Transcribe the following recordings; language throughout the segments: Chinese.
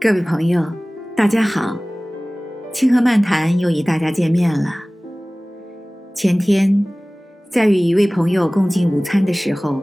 各位朋友，大家好！清河漫谈又与大家见面了。前天，在与一位朋友共进午餐的时候，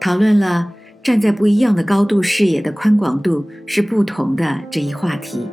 讨论了站在不一样的高度视野的宽广度是不同的这一话题。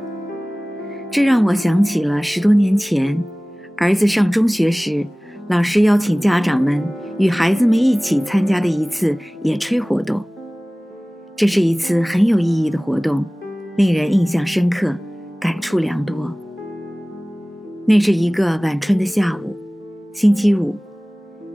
这让我想起了十多年前，儿子上中学时，老师邀请家长们与孩子们一起参加的一次野炊活动。这是一次很有意义的活动，令人印象深刻，感触良多。那是一个晚春的下午，星期五，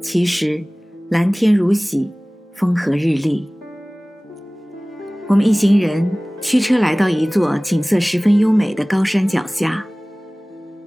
其实蓝天如洗，风和日丽。我们一行人驱车来到一座景色十分优美的高山脚下，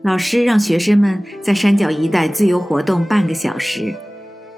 老师让学生们在山脚一带自由活动半个小时，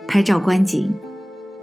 拍照观景。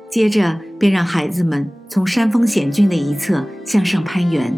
接着便让孩子们从山峰险峻的一侧向上攀援，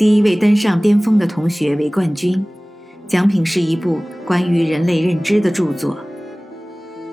第一位登上巅峰的同学为冠军，奖品是一部关于人类认知的著作。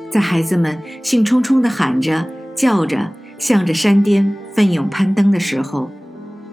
在孩子们兴冲冲地喊着、叫着，向着山巅奋勇攀登的时候，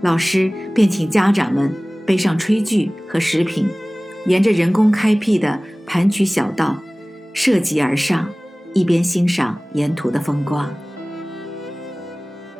老师便请家长们背上炊具和食品，沿着人工开辟的盘曲小道，涉级而上，一边欣赏沿途的风光。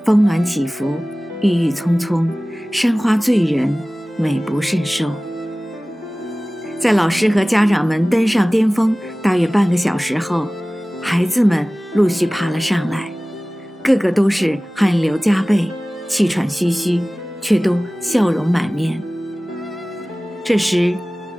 风暖起伏，郁郁葱葱，山花醉人，美不胜收。在老师和家长们登上巅峰大约半个小时后，孩子们陆续爬了上来，个个都是汗流浃背、气喘吁吁，却都笑容满面。这时，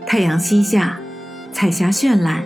太阳西下，彩霞绚烂，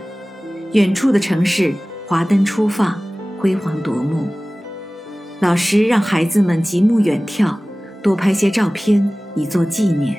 远处的城市华灯初放，辉煌夺目。老师让孩子们极目远眺，多拍些照片以作纪念。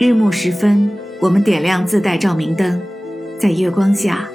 日暮时分，我们点亮自带照明灯，在月光下，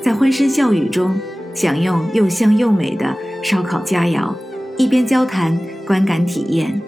在欢声笑语中，享用又香又美的烧烤佳肴，一边交谈观感体验。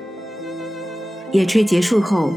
野炊结束后，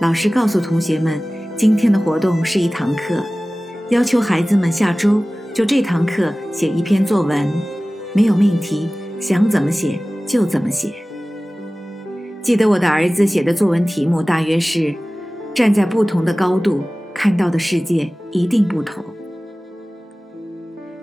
老师告诉同学们，今天的活动是一堂课，要求孩子们下周就这堂课写一篇作文。没有命题，想怎么写就怎么写。记得我的儿子写的作文题目大约是：站在不同的高度看到的世界一定不同。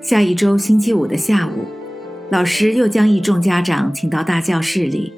下一周星期五的下午，老师又将一众家长请到大教室里，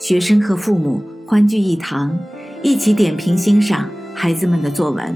学生和父母欢聚一堂，一起点评欣赏孩子们的作文。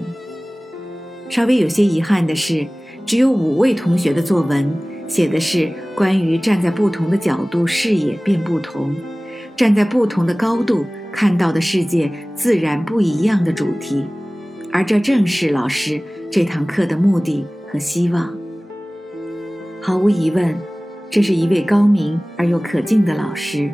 稍微有些遗憾的是，只有五位同学的作文。写的是关于站在不同的角度视野变不同，站在不同的高度看到的世界自然不一样的主题，而这正是老师这堂课的目的和希望。毫无疑问，这是一位高明而又可敬的老师，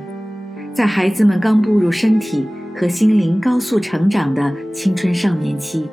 在孩子们刚步入身体和心灵高速成长的青春少年期，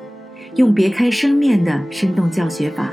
用别开生面的生动教学法。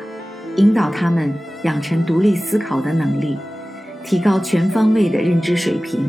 引导他们养成独立思考的能力，提高全方位的认知水平。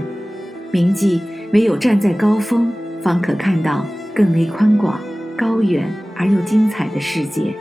铭记唯有站在高峰，方可看到更为宽广、高远而又精彩的世界。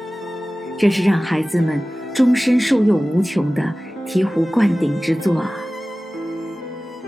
这是让孩子们终身受用无穷的醍醐灌顶之作啊！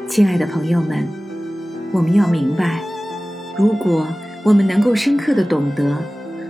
亲爱的朋友们，我们要明白，如果我们能够深刻的懂得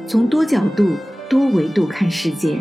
从多角度、多维度看世界。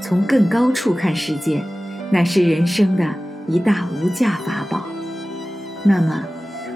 从更高处看世界，乃是人生的一大无价法宝。那么，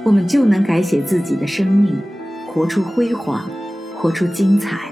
我们就能改写自己的生命，活出辉煌，活出精彩。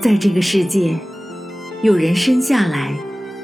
在这个世界，有人生下来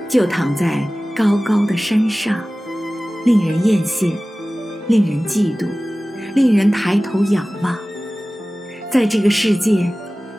就躺在高高的山上，令人艳羡，令人嫉妒，令人抬头仰望。在这个世界，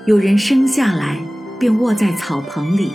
有人生下来。便卧在草棚里，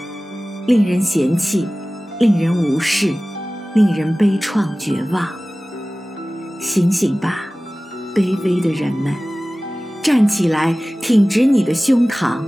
令人嫌弃，令人无视，令人悲怆绝望。醒醒吧，卑微的人们，站起来，挺直你的胸膛，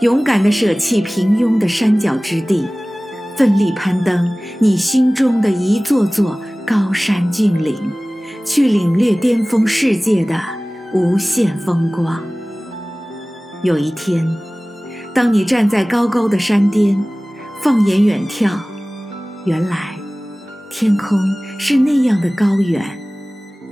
勇敢地舍弃平庸的山脚之地，奋力攀登你心中的一座座高山峻岭，去领略巅峰世界的无限风光。有一天。当你站在高高的山巅，放眼远眺，原来天空是那样的高远，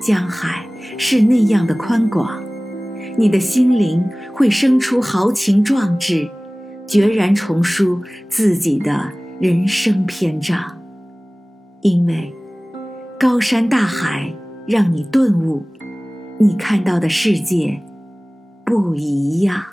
江海是那样的宽广，你的心灵会生出豪情壮志，决然重书自己的人生篇章。因为高山大海让你顿悟，你看到的世界不一样。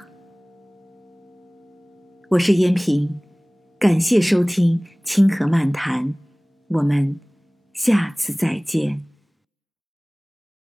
我是燕平，感谢收听《清河漫谈》，我们下次再见。